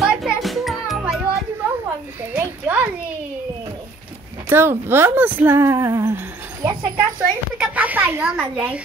Oi, pessoal. Hoje vamos diferente hoje. Então vamos lá. E essa cachorra fica atrapalhando a gente.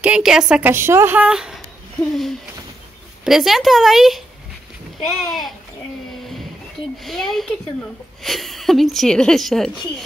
Quem quer essa cachorra? Apresenta ela aí. É, é, que dia que isso não? Mentira, Alexandre.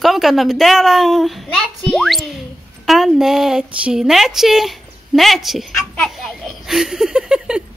Como que é o nome dela? Nete. A Nete. Nete? Nete? Ai, ai, ai. Oh,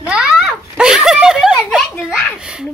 Não!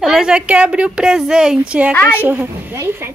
Ela já quer abrir o presente. É a cachorra. Ai,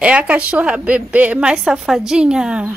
É a cachorra bebê mais safadinha.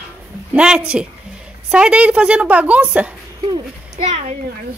Nete, sai daí fazendo bagunça.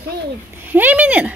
Sei. Ei, menina.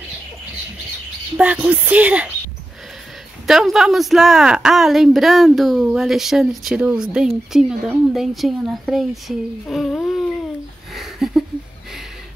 Bagunceira. Então vamos lá. Ah, lembrando, o Alexandre tirou os dentinhos, um dentinho na frente. Uhum.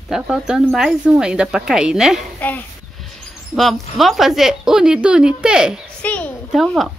Tá faltando mais um ainda pra cair, né? É. Vamos, vamos fazer unidunité? Sim. Então vamos.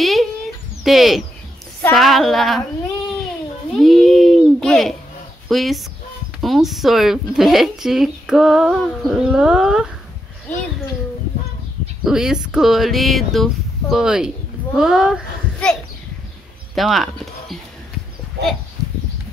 Unidunité. Sala. Lingue. Whis- Um sorvete color. Ido. O escolhido foi você. Então abre.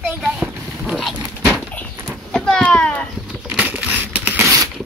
Tem daí.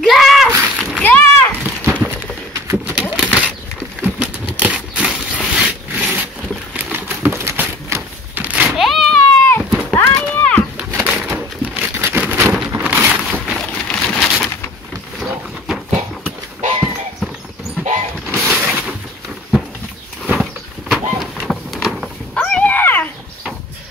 Gas! Gas!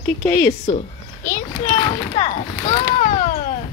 O que, que é isso? Isso é um trator!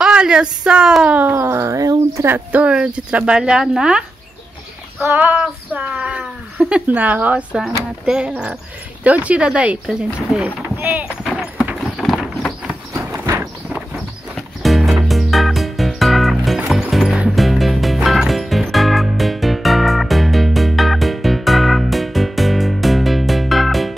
Olha só, é um trator de trabalhar na, Nossa! na roça, na terra. Então tira daí pra gente ver. É.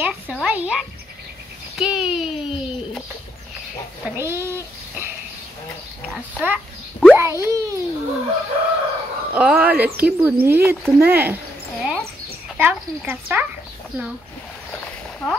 Essa vai aqui. Peraí. Caça. Aí. Olha, que bonito, né? É? Dá pra me caçar? Não. Ó.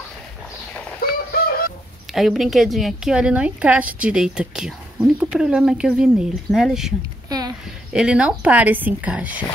Aí o brinquedinho aqui, ó, ele não encaixa direito aqui, ó. O único problema que eu vi nele, né, Alexandre? É. Ele não para esse encaixe.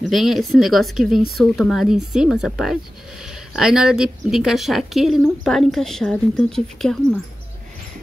Vem esse negócio que vem solto amarrado em cima, essa parte. Aí na hora de, de encaixar aqui, ele não para encaixado, então eu tive que arrumar.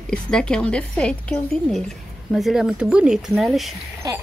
Esse daqui é um defeito que eu vi nele. Mas ele é muito bonito, né, Alexandre? É.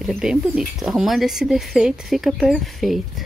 Ele é bem bonito. Arrumando esse defeito, fica perfeito.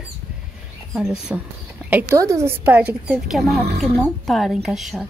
Olha só. Aí todas as partes que teve que amarrar, porque não para encaixado.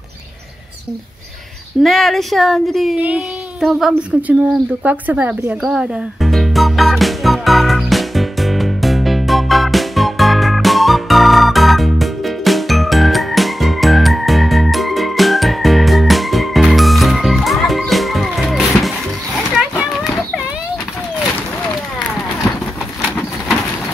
Né, Alexandre? Então vamos continuando. Qual que você vai abrir agora? Essa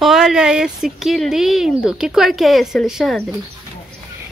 Olha esse que lindo. Que cor que é esse, Alexandre?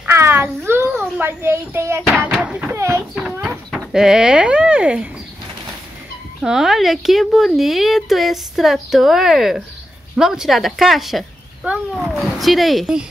Azul, mas ele tem a cara diferente, não é? É. Olha que bonito esse trator. Vamos tirar da caixa? Vamos. Tira aí.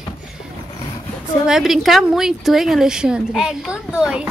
Você vai brincar muito, hein, Alexandre? É com dois.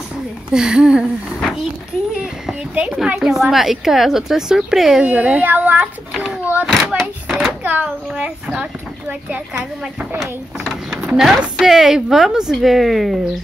e, tem- e tem mais, E eu acho. e as outras surpresas, E né? eu acho que o outro vai ser igual, não é só que vai ter a cara mais diferente. Não sei, vamos ver.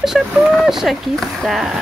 Puxa, puxa, aqui está.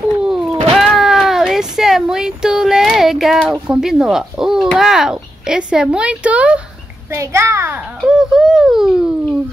Uau, esse é muito legal. Combinou. Uau, esse é muito. Legal! Uhul.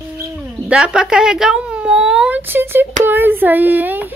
Hum. Dá pra carregar um monte de coisa aí, hein?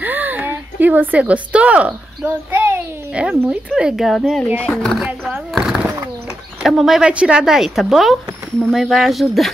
É, E você gostou? gostei. É muito legal, né, Alexandre? e agora eu. A mamãe vai tirar daí, tá bom? A mamãe vai ajudar.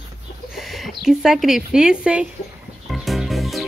que sacrifício, hein?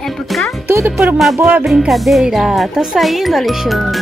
É pra cá? Tudo por uma boa brincadeira. Tá saindo, Alexandre.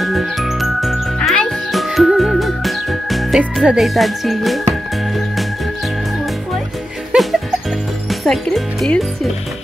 Ai, Vocês precisam deitar de jeito. não foi? Sacrifício.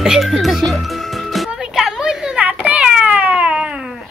Vou brincar muito na terra.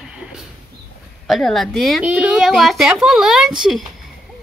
Olha lá dentro, E tem até volante.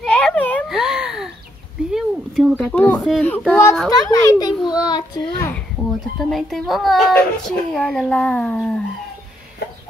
É mesmo. Meu, tem um lugar pra O, o outro sentar. também tem volante, não é? O outro também tem volante, olha lá.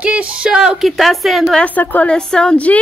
Que show que tá sendo essa coleção de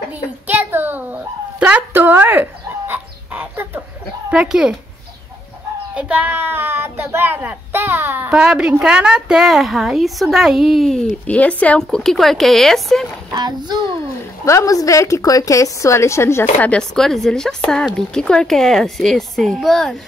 Brinquedo. trator. É, tá bom. Pra quê? Pra trabalhar na terra. Pra brincar na terra, isso daí. E esse é um... Que cor que é esse? Azul. Vamos ver que cor que é esse. Se o Alexandre já sabe as cores, ele já sabe. Que cor que é esse? Branco.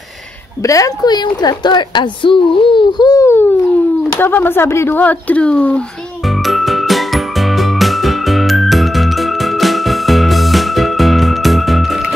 Branco e um trator azul. Uhul. Então vamos abrir o outro. Sim.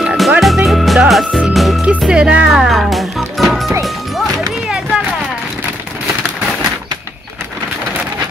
Agora vem o próximo. O que será? Não sei. Vou abrir agora.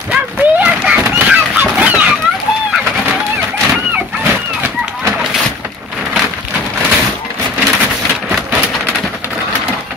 Sabia, sabia, sabia, sabia.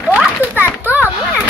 Outro tatu, não é?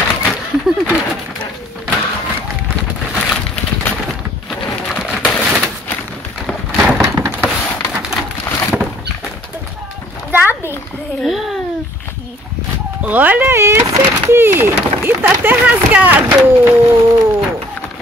Sabe? Olha esse aqui. E tá até rasgado.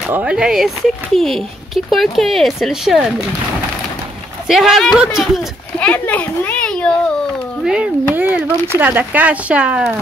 Olha esse aqui. Que cor que é esse, Alexandre? Você rasgou tudo. É vermelho. Vermelho. Vamos tirar da caixa?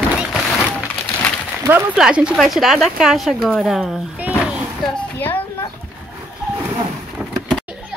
Vamos lá, a gente vai tirar da caixa agora. Sim.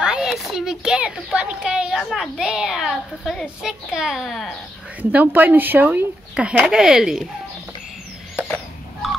Olha esse brinquedo, pode carregar madeira pra fazer seca. Então põe no chão e carrega ele.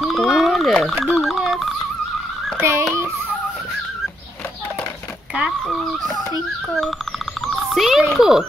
Olha. Duas, três, quatro, cinco, Cinco.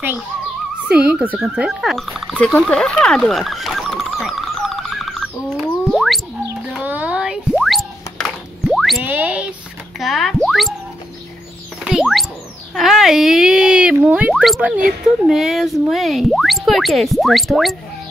seis. Cinco, você contou errado. Você contou errado, eu acho. Um, dois, três, quatro, cinco. Aí, muito bonito mesmo, hein? Que cor que é esse trator?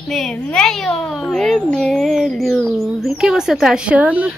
Vermelho. Vermelho. E o que você tá achando?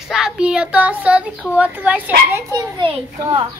Sabe, eu tô achando que o outro vai ser desse jeito, ó.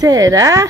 Será?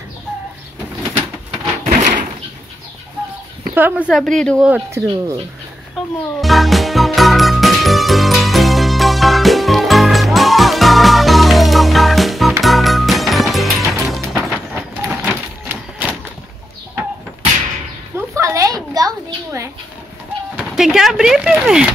Vamos abrir o outro. Vamos. Igualzinho, é? Tem que abrir primeiro.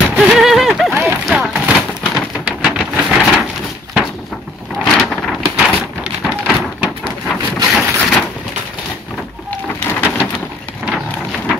Olha só.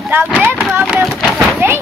Tá vendo? É o mesmo que eu falei?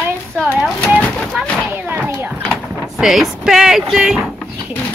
Olha só, é o mesmo que eu falei lá ali, ó. Você é esperto, hein?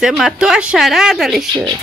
Você matou a charada, Alexandre?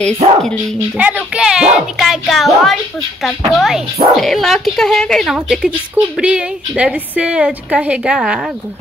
Esse que lindo. É do que? É de carregar óleo pros tratores? Sei lá o que carrega aí, não. Vou ter que descobrir, hein? Deve ser de carregar água.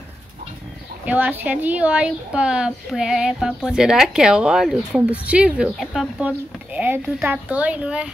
Eu acho que é de óleo pra, pra, é pra poder. Será que é óleo, combustível? É pra poder. É do trator, não é?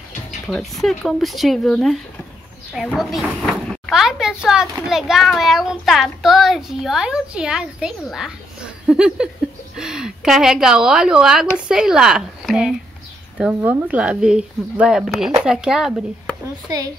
Pode ser combustível, né? É, eu vou vir. Olha, pessoal, que legal. É um trator de óleo ou de água, sei lá. Carrega óleo ou água, sei lá. É, Então vamos lá ver. Vai abrir aí? Será que abre? não sei.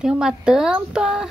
Tem uma tampa.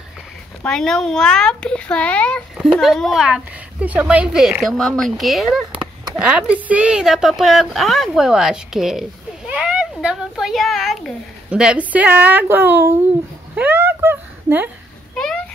Mas não abre, é? Não, não abre. Deixa a mãe ver. Tem uma mangueira. Abre sim, dá pra pôr água, eu acho que é. É, dá pra pôr água. Deve ser água ou. É água, né? É.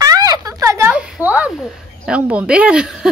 Ah, é pra apagar o fogo. É um bombeiro?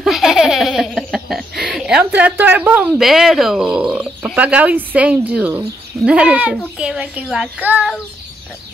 É um trator bombeiro pra apagar o incêndio, né, É, porque vai queimar a cana,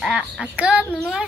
a, a cana, não é?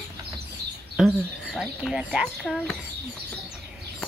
Uhum. Pode queimar até a cana.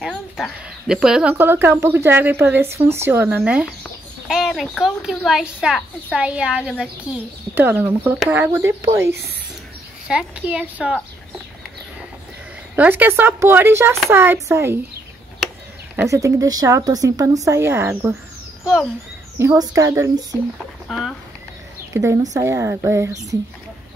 É, não tá. Depois vamos colocar um pouco de água aí pra ver se funciona, né? É, mas como que vai sa sair a água daqui? Então, nós vamos colocar água depois. Isso aqui é só... Eu acho que é só pôr e já sai. Sair. Aí você tem que deixar alto assim pra não sair água. Como? Enroscada ali em cima. Ah, Que daí não sai a água. É assim.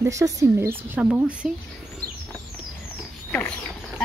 Deixa assim mesmo, tá bom assim?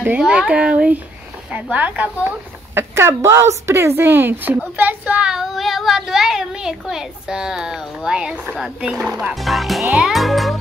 Bem agora, legal, hein? agora acabou. Acabou os presentes. O pessoal, eu adorei a minha coleção. Olha só, tem o amarelo,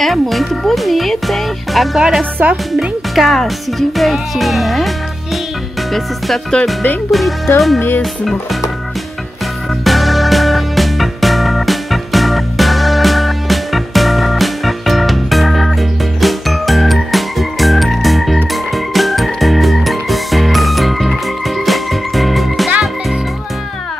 É muito bonito, hein? Agora é só brincar, se divertir, né? Sim. Esse trator bem bonitão mesmo.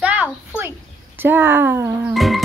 Tchau, fui. Tchau!